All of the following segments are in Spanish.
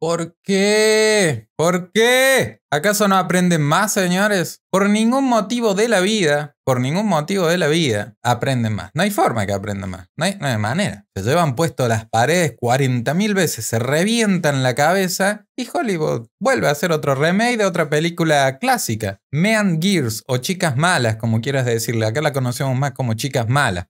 ¿Por qué? ¿Por qué? ¿Acaso no aprenden más, señores? Por ningún motivo de la vida, por ningún motivo de la vida, aprenden más. No hay forma que aprendan más. No hay, manera. Se llevan puesto las paredes 40.000 veces, se revientan la cabeza y Hollywood vuelve a hacer otro remake de otra película clásica. Man Gears o Chicas Malas, como quieras decirle. Acá la conocemos más como Chicas Malas,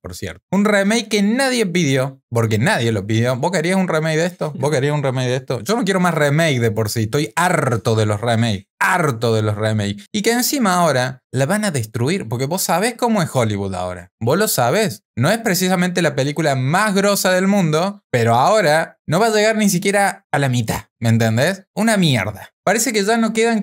por cierto. Un remake que nadie pidió, porque nadie lo pidió. ¿Vos querías un remake de esto? ¿Vos querías un remake de esto? Yo no quiero más remake de por sí. Estoy harto de los remakes harto de los remakes. Y que encima ahora la van a destruir, porque vos sabés cómo es Hollywood ahora. Vos lo sabés. No es precisamente la película más grosa del mundo, pero ahora no va a llegar ni siquiera a la mitad. ¿Me entendés? Una mierda. Parece que ya no quedan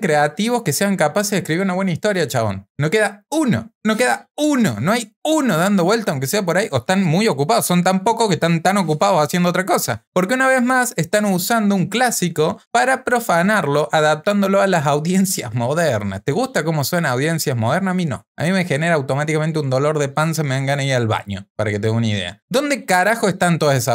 creativos que sean capaces de escribir una buena historia, chabón. No queda uno. No queda uno. No hay uno dando vuelta, aunque sea por ahí. O están muy ocupados. Son tan pocos que están tan ocupados haciendo otra cosa. Porque una vez más están usando un clásico para profanarlo, adaptándolo a las audiencias modernas. ¿Te gusta cómo suena audiencias modernas? A mí no. A mí me genera automáticamente un dolor de panza, me dan ganas ir al baño, para que te una idea. ¿Dónde carajo están todas esas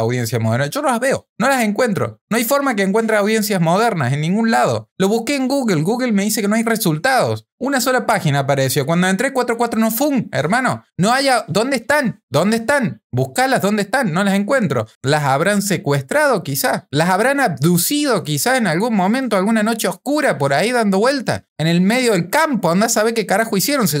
audiencias modernas? Yo no las veo, no las encuentro. No hay forma que encuentre audiencias modernas en ningún lado. Lo busqué en Google, Google me dice que no hay resultados. Una sola página apareció. Cuando entré 44 no fue, hermano. No haya. ¿Dónde están? ¿Dónde están? Buscalas, ¿dónde están? No las encuentro. ¿Las habrán secuestrado quizás? ¿Las habrán abducido quizás en algún momento, alguna noche oscura por ahí dando vuelta? En el medio del campo, anda a saber qué carajo hicieron. Se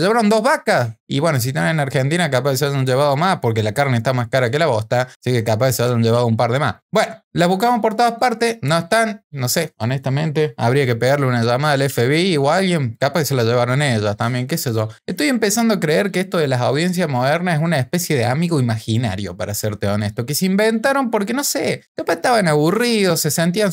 llevaron dos vacas. Y bueno, si están en Argentina, capaz se hayan llevado más, porque la carne está más cara que la bosta. Así que capaz se hayan llevado un par de más. Bueno, las buscamos por todas partes. No están. No sé, honestamente. Habría que pegarle una llamada al FBI o a alguien. Capaz se la llevaron ellas también, qué sé yo. Estoy empezando a creer que esto de las audiencias modernas es una especie de amigo imaginario, para serte honesto, que se inventaron porque no sé, capaz estaban aburridos, se sentían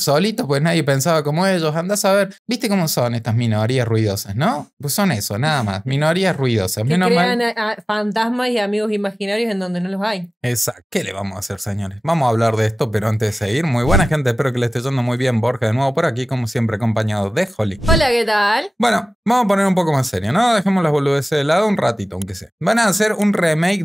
solitos, pues nadie pensaba como ellos. Andás a ver, ¿viste cómo son estas minorías ruidosas, no? Pues son eso, nada más, minorías ruidosas. Que crean a- a fantasmas y amigos imaginarios en donde no los hay. Exacto. ¿Qué le vamos a hacer, señores? Vamos a hablar de esto, pero antes de muy buena gente, espero que le esté yendo muy bien. Borja de nuevo por aquí, como siempre, acompañado de Holly. Hola, ¿qué tal? Bueno, vamos a poner un poco más serio, ¿no? Dejemos las boludeces de lado un ratito, aunque sea. Van a hacer un remake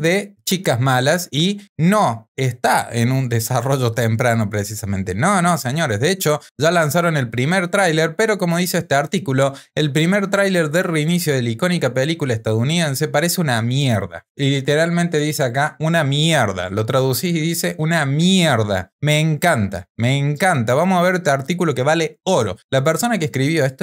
de Chicas Malas y no está en un desarrollo temprano precisamente. No, no, señores. De hecho, ya lanzaron el primer tráiler, pero como dice este artículo, el primer tráiler de reinicio de la icónica película estadounidense parece una mierda. Y literalmente dice acá una mierda. Lo traducís y dice una mierda. Me encanta, me encanta. Vamos a ver este artículo que vale oro. La persona que escribió esto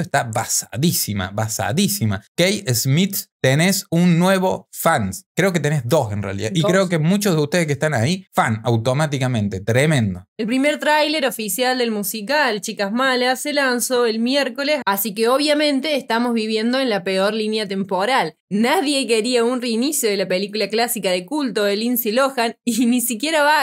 está basadísima, basadísima. Kay Smith tenés un nuevo fans. Creo que tenés dos en realidad. Y creo que muchos de ustedes que están ahí, fan automáticamente. Tremendo. El primer tráiler oficial del musical Chicas Malas se lanzó el miércoles, así que obviamente estamos viviendo en la peor línea temporal. Nadie quería un reinicio de la película clásica de culto de Lindsay Lohan y ni siquiera va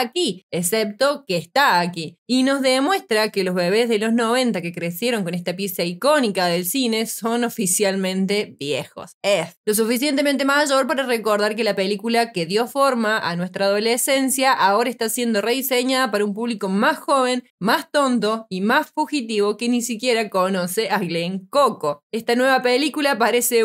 aquí, excepto que está aquí. Y nos demuestra que los bebés de los 90 que crecieron con esta pieza icónica del cine son oficialmente viejos. Es lo suficientemente mayor para recordar que la película que dio forma a nuestra adolescencia ahora está siendo rediseñada para un público más joven, más tonto y más fugitivo que ni siquiera conoce a Glenn Coco. Esta nueva película parece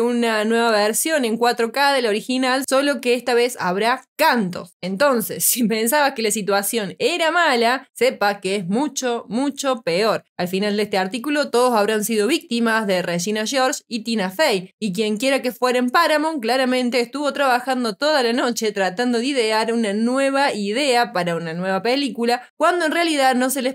una nueva versión en 4K de la original, solo que esta vez habrá cantos. Entonces, si pensabas que la situación era mala, sepa que es mucho, mucho peor. Al final de este artículo, todos habrán sido víctimas de Regina George y Tina Fey, y quien quiera que fuera en Paramount claramente estuvo trabajando toda la noche tratando de idear una nueva idea para una nueva película, cuando en realidad no se les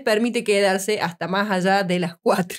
permite quedarse hasta más allá de las 4.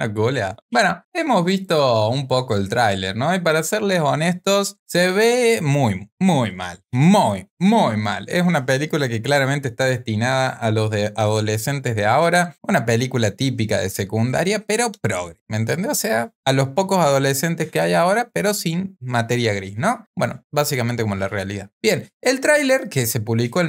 Una goleada. Bueno, hemos visto un poco el tráiler, ¿no? Y para serles honestos, se ve muy, muy mal. Muy, muy mal. Es una película que claramente está destinada a los adolescentes de ahora. Una película típica de secundaria, pero progre. ¿Me entendés? O sea, a los pocos adolescentes que hay ahora, pero sin materia gris, ¿no? Bueno, básicamente como la realidad. Bien, el tráiler que se publicó el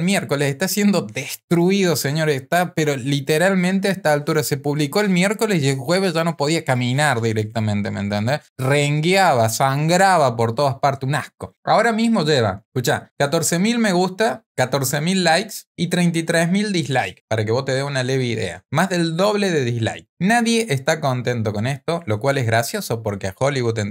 miércoles está siendo destruido, señores. Está, pero literalmente a esta altura se publicó el miércoles y el jueves ya no podía caminar directamente, ¿me entendés? Rengueaba, sangraba por todas partes, un asco. Ahora mismo lleva Escucha, 14.000 me gusta, 14.000 likes y 33.000 dislikes, para que vos te dé una leve idea. Más del doble de dislikes. Nadie está contento con esto, lo cual es gracioso porque a Hollywood en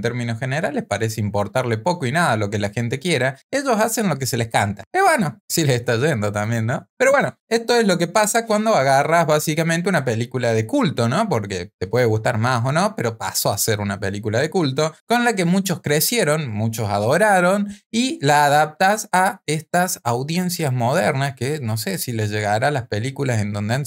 términos generales parece importarle poco y nada lo que la gente quiera. Ellos hacen lo que se les canta. Y bueno, sí les está yendo también, ¿no? Pero bueno, esto es lo que pasa cuando agarras básicamente una película de culto, ¿no? Porque te puede gustar más o no, pero pasó a ser una película de culto con la que muchos crecieron, muchos adoraron y la adaptas a estas audiencias modernas que no sé si les llegará a las películas en donde han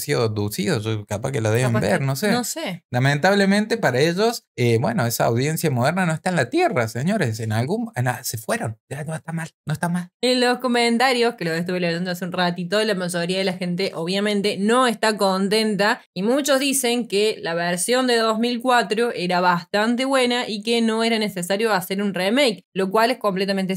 sido abducidos, capaz que la deben ver, no sé. No sé. Lamentablemente para ellos, eh, bueno, esa audiencia moderna no está en la Tierra, señores. En algún, se fueron. Ya no está mal, no está mal. En los comentarios, que lo estuve leyendo hace un ratito, la mayoría de la gente obviamente no está contenta y muchos dicen que la versión de 2004 era bastante buena y que no era necesario hacer un remake, lo cual es completamente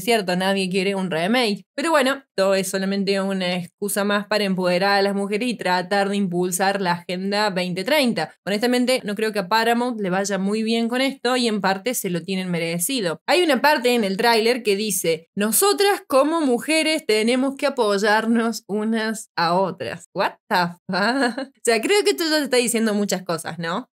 cierto, nadie quiere un remake. Pero bueno, todo es solamente una excusa más para empoderar a las mujeres y tratar de impulsar la Agenda 2030. Honestamente, no creo que a Paramount le vaya muy bien con esto y en parte se lo tienen merecido. Hay una parte en el tráiler que dice, nosotras como mujeres tenemos que apoyarnos unas a otras. What the fuck? O sea, creo que esto ya te está diciendo muchas cosas, ¿no?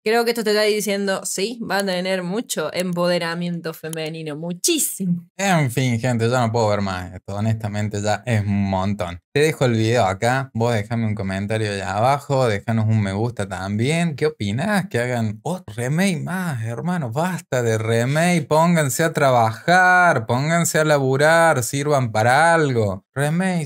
Creo que esto te está diciendo, sí, va a tener mucho empoderamiento femenino, muchísimo. En fin, gente, ya no puedo ver más esto, honestamente ya es un montón. Te dejo el video acá, vos dejame un comentario allá abajo, déjanos un me gusta también. ¿Qué opinás? Que hagan otro remake más, hermano, basta de remake, pónganse a trabajar, pónganse a laburar, sirvan para algo. Remake,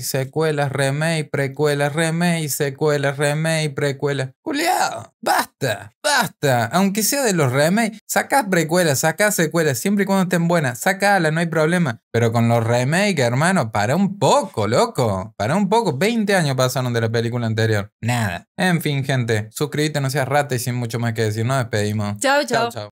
secuelas, remake, precuelas, remake, secuelas, remake, precuelas. Juliado, basta, basta. Aunque sea de los remakes, sacá precuelas, sacá secuelas, siempre y cuando estén buenas, sacala, no hay problema. Pero con los remakes, hermano, para un poco, loco. Para un poco. 20 años pasaron de la película anterior. Nada. En fin, gente. Suscríbete, no seas rata y sin mucho más que decir. Nos despedimos. Chao. chao.